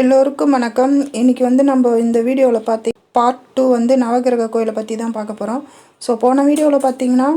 எல்லோருக்கும் வணக்கம். இன்றைக்கி வந்து நம்ம இந்த வீடியோவில் பார்த்தி பார்ட் டூ வந்து நவகிரக கோயிலை பற்றி தான் பார்க்க போகிறோம் ஸோ போன வீடியோவில் பார்த்தீங்கன்னா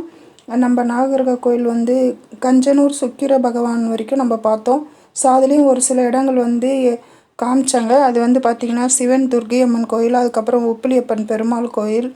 நம்ம நவகிரக கோயில் வந்து கஞ்சனூர் சுக்கிர பகவான் வரைக்கும் நம்ம பார்த்தோம். ஸோ அதுலேயும் ஒரு சில இடங்கள் வந்து காமிச்சாங்க. அது வந்து பார்த்திங்கன்னா சிவன் துர்கை அம்மன் கோயில் அதுக்கப்புறம் உப்பிலியப்பன் பெருமாள் கோயில்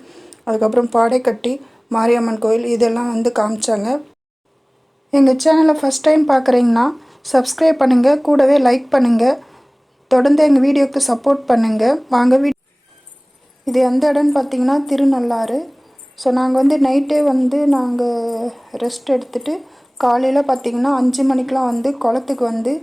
அதுக்கப்புறம் பாடைக்கட்டி மாரியம்மன் கோயில் இதெல்லாம் வந்து காமிச்சாங்க. எங்கள் சேனலை ஃபஸ்ட் டைம் பார்க்குறீங்கன்னா சப்ஸ்கிரைப் பண்ணுங்கள் கூடவே லைக் பண்ணுங்கள் தொடர்ந்து எங்கள் வீடியோக்கு சப்போர்ட் பண்ணுங்கள் வாங்க வீ இது எந்த இடம்னு பார்த்தீங்கன்னா திருநள்ளாறு. ஸோ நாங்கள் வந்து நைட்டே வந்து நாங்கள் ரெஸ்ட் எடுத்துகிட்டு காலையில் பார்த்திங்கன்னா அஞ்சு மணிக்கெலாம் வந்து குளத்துக்கு வந்து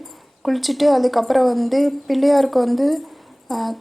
குளிச்சுட்டு அதுக்கப்புறம் வந்து பிள்ளையாருக்கு வந்து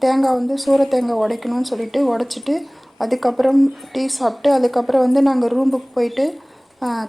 தேங்காய் வந்து சூற தேங்காய் உடைக்கணும்னு சொல்லிட்டு உடச்சிட்டு அதுக்கப்புறம் டீ சாப்பிட்டு அதுக்கப்புறம் வந்து நாங்கள் ரூமுக்கு போயிட்டு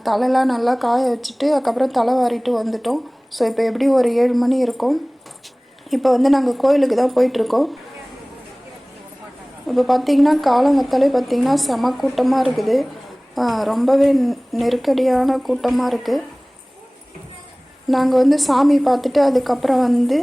தலைலாம் நல்லா காய வச்சுட்டு அதுக்கப்புறம் தலை வாரிட்டு வந்துட்டோம். ஸோ இப்போ எப்படி ஒரு ஏழு மணி இருக்கும். இப்போ வந்து நாங்கள் கோயிலுக்கு தான் போயிட்டுருக்கோம். இப்போ பார்த்திங்கன்னா காலங்கத்தாலே பார்த்திங்கன்னா செம கூட்டமாக இருக்குது. ரொம்பவே நெருக்கடியான கூட்டமாக இருக்குது நாங்கள் வந்து சாமி பார்த்துட்டு அதுக்கப்புறம் வந்து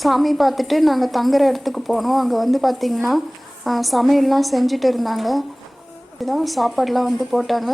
சாமி பார்த்துட்டு நாங்கள் தங்குற இடத்துக்கு போனோம். அங்கே வந்து பார்த்திங்கன்னா சமையல்லாம் செஞ்சுட்டு இருந்தாங்க. இதுதான் சாப்பாடெலாம் வந்து போட்டாங்க.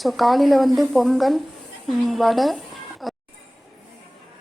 ஸோ காலையில் வந்து பொங்கல் வடை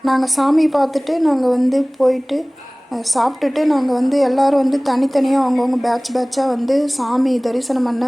நாங்கள் சாமி பார்த்துட்டு நாங்கள் வந்து போயிட்டு சாப்பிட்டுட்டு நாங்கள் வந்து எல்லோரும் வந்து தனித்தனியாக அவங்கவுங்க பேட்ச் பேட்சாக வந்து சாமி தரிசனம் பண்ண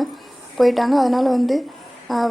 போயிட்டாங்க. அதனால் வந்து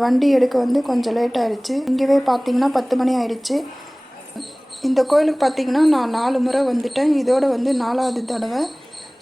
வண்டி எடுக்க வந்து கொஞ்சம் லேட் ஆகிடுச்சு இங்கேவே பார்த்தீங்கன்னா பத்து மணி ஆயிடுச்சு. இந்த கோயிலுக்கு பார்த்தீங்கன்னா நான் நாலு முறை வந்துட்டேன். இதோட வந்து நாலாவது தடவை.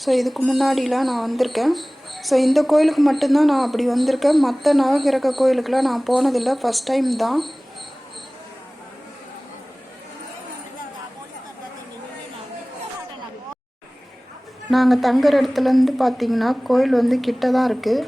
ஸோ இதுக்கு முன்னாடிலாம் நான் வந்திருக்கேன். ஸோ இந்த கோயிலுக்கு மட்டும்தான் நான் அப்படி வந்திருக்கேன். மற்ற நவகிரக கோயிலுக்கெலாம் நான் போனதில்லை. ஃபஸ்ட் டைம் தான். நாங்கள் தங்குற இடத்துலேருந்து பார்த்தீங்கன்னா கோயில் வந்து கிட்ட தான் இருக்குது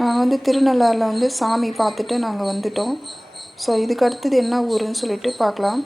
நாங்கள் வந்து திருநள்ளாறில் வந்து சாமி பார்த்துட்டு நாங்கள் வந்துட்டோம். ஸோ இதுக்கு அடுத்தது என்ன ஊருன்னு சொல்லிட்டு பார்க்கலாம்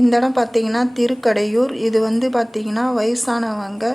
இந்த இடம் பார்த்திங்கன்னா திருக்கடையூர். இது வந்து பார்த்திங்கன்னா வயசானவங்க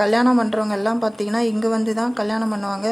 கல்யாணம் பண்ணுறவங்க எல்லாம் பார்த்திங்கன்னா இங்கே வந்து தான் கல்யாணம் பண்ணுவாங்க.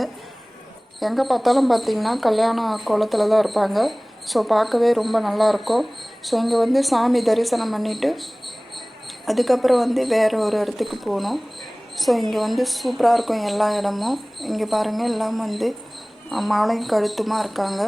எங்கே பார்த்தாலும் பார்த்திங்கன்னா கல்யாண கோலத்தில் தான் இருப்பாங்க. ஸோ பார்க்கவே ரொம்ப நல்லாயிருக்கும் ஸோ இங்கே வந்து சாமி தரிசனம் பண்ணிவிட்டு அதுக்கப்புறம் வந்து வேறு ஒரு இடத்துக்கு போகணும். ஸோ இங்கே வந்து சூப்பராக இருக்கும் எல்லா இடமும். இங்கே பாருங்கள் எல்லாம் வந்து மாலையும் கழுத்துமாக இருக்காங்க.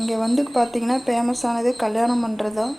இங்கே வந்து பார்த்திங்கன்னா ஃபேமஸானது கல்யாணம் பண்ணுறது தான்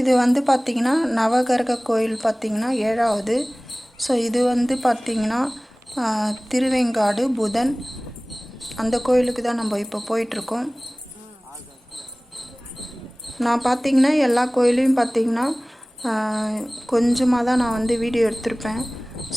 இது வந்து பார்த்திங்கன்னா நவகரக கோயில் பார்த்திங்கன்னா ஏழாவது. ஸோ இது வந்து பார்த்திங்கன்னா திருவெங்காடு புதன். அந்த கோயிலுக்கு தான் நம்ம இப்போ போயிட்டுருக்கோம். நான் பார்த்திங்கன்னா எல்லா கோயிலையும் பார்த்திங்கன்னா கொஞ்சமாக தான் நான் வந்து வீடியோ எடுத்திருப்பேன்.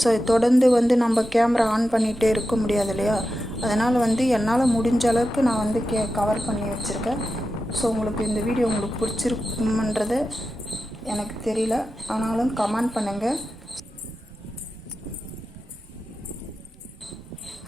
ஸோ தொடர்ந்து வந்து நம்ம கேமரா ஆன் பண்ணிகிட்டே இருக்க முடியாது இல்லையா? அதனால் வந்து என்னால் முடிஞ்ச அளவுக்கு நான் வந்து கே கவர் பண்ணி வச்சுருக்கேன். ஸோ உங்களுக்கு இந்த வீடியோ உங்களுக்கு பிடிச்சிருக்குமன்றது எனக்கு தெரியல. ஆனாலும் கமெண்ட் பண்ணுங்கள்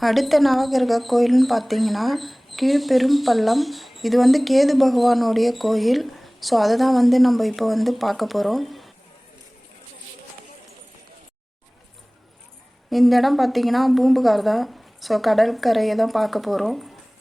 அடுத்த நவகிரக கோயில்னு பார்த்தீங்கன்னா கீழ்பெரும் பள்ளம். இது வந்து கேது பகவானுடைய கோயில். ஸோ அதை தான் வந்து நம்ம இப்போ வந்து பார்க்க போகிறோம் இந்த இடம் பார்த்திங்கன்னா பூம்புகார் தான். ஸோ கடற்கரையை தான் பார்க்க போகிறோம்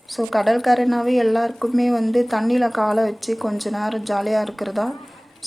ஸோ கடற்கரைனாவே எல்லாருக்குமே வந்து தண்ணியில் காலை வச்சு கொஞ்ச நேரம் ஜாலியாக இருக்கிறதா?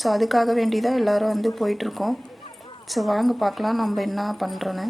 ஸோ அதுக்காக வேண்டி தான் எல்லோரும் வந்து போயிட்டுருக்கோம். ஸோ வாங்க பார்க்கலாம் நம்ம என்ன பண்ணுறோன்னு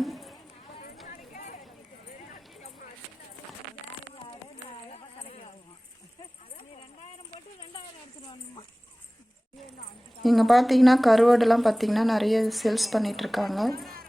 இங்கே பார்த்தீங்கன்னா கருவாடெல்லாம் பார்த்தீங்கன்னா நிறைய சேல்ஸ் பண்ணிகிட்ருக்காங்க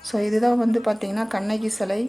ஸோ இதுதான் வந்து பார்த்திங்கன்னா கண்ணகி சிலை.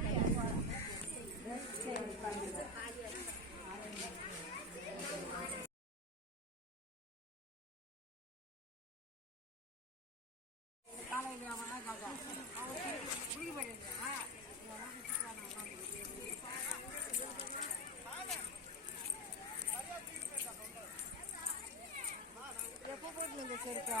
எப்போ போட்டு சரிக்கா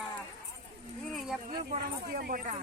நீ எப்பயும் போட முக்கியம் போட்டான்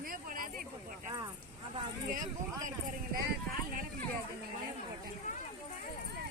ஆ அதான் அது பாருங்களே கால் நடக்க முடியாது நான் போட்டேன்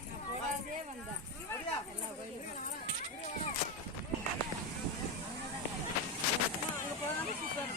நான் போடாதே வந்தேன் எல்லா கோயிலுக்கும்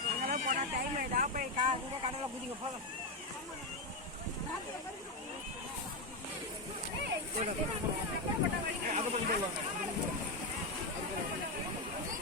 அங்கெல்லாம் போனால் டைம் ஆகிடா போய் குதிங்க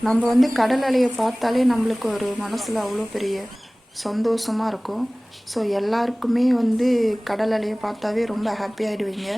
நம்ம வந்து கடல் அலையை பார்த்தாலே நம்மளுக்கு ஒரு மனசில் அவ்வளோ பெரிய சந்தோஷமாக இருக்கும். ஸோ எல்லாருக்குமே வந்து கடல் அலையை பார்த்தாவே ரொம்ப ஹாப்பி ஆகிடுவீங்க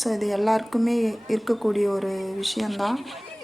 ஸோ இது எல்லாருக்குமே இருக்கக்கூடிய ஒரு விஷயந்தான்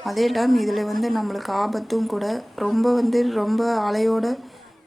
அதே டைம் இதில் வந்து நம்மளுக்கு ஆபத்தும் கூட ரொம்ப வந்து ரொம்ப அலையோட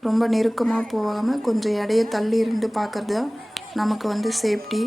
ரொம்ப நெருக்கமாக போகாமல் கொஞ்சம் இடைய தள்ளி இருந்து பார்க்குறது தான் நமக்கு வந்து சேஃப்டி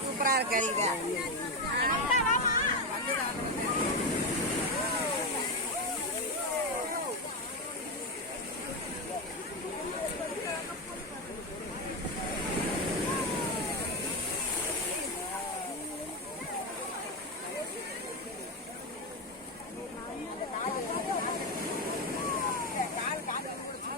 சூப்பராக இருக்கு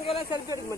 இங்கெல்லாம் செல்ஃபி எடுக்க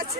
আছে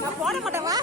நான் போட மாட்டேவா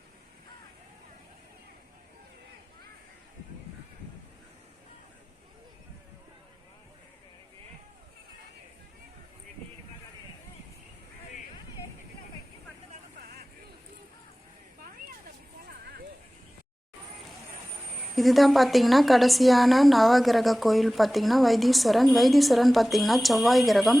இதுதான் பார்த்தீங்கன்னா கடைசியான நவகிரக கோயில் பார்த்தீங்கன்னா வைத்தீஸ்வரன். வைத்தீஸ்வரன் பார்த்திங்கன்னா செவ்வாய் கிரகம்.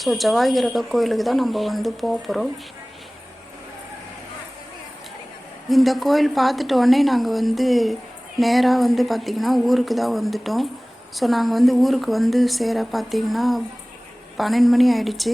ஸோ செவ்வாய் கிரக கோயிலுக்கு தான் நம்ம வந்து போக போகிறோம் இந்த கோயில் பார்த்துட்ட உடனே நாங்கள் வந்து நேராக வந்து பார்த்திங்கன்னா ஊருக்கு தான் வந்துட்டோம். ஸோ நாங்கள் வந்து ஊருக்கு வந்து சேர பார்த்திங்கன்னா பன்னெண்டு மணி ஆயிடுச்சு.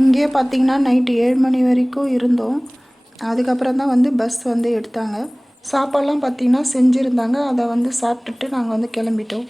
இங்கேயே பார்த்திங்கன்னா நைட்டு ஏழு மணி வரைக்கும் இருந்தோம். அதுக்கப்புறம் தான் வந்து பஸ் வந்து எடுத்தாங்க. சாப்பாடெலாம் பார்த்திங்கன்னா செஞ்சுருந்தாங்க. அதை வந்து சாப்பிட்டுட்டு நாங்கள் வந்து கிளம்பிட்டோம்.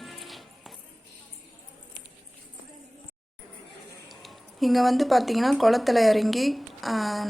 இங்கே வந்து பார்த்திங்கன்னா குளத்துல இறங்கி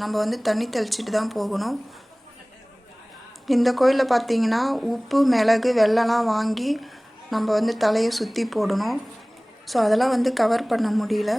நம்ம வந்து தண்ணி தெளிச்சிட்டு தான் போகணும். இந்த கோயிலில் பார்த்தீங்கன்னா உப்பு மிளகு வெள்ளம்லாம் வாங்கி நம்ம வந்து தலையை சுற்றி போடணும். ஸோ அதெல்லாம் வந்து கவர் பண்ண முடியல.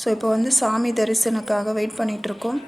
ஸோ இப்போ வந்து சாமி தரிசனுக்காக வெயிட் பண்ணிகிட்ருக்கோம்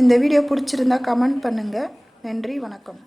இந்த வீடியோ பிடிச்சிருந்தா கமெண்ட் பண்ணுங்கள் நன்றி வணக்கம்.